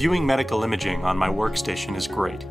Viewing medical imaging on my workstation is great,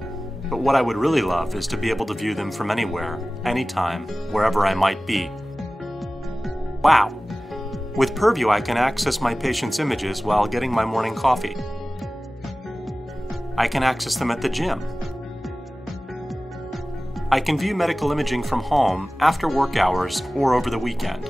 but what I would really love is to be able to view them from anywhere, anytime, wherever I might be. Wow! With Purview, I can access my patient's images while getting my morning coffee. I can access them at the gym. I can view medical imaging from home after work hours or over the weekend.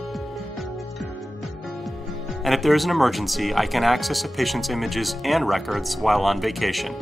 And if there is an emergency, I can access a patient's images and records while on vacation.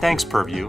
Thanks, Purview.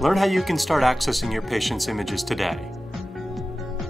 Learn how you can start accessing your patient's images today.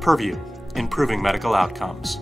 Purview, improving medical outcomes.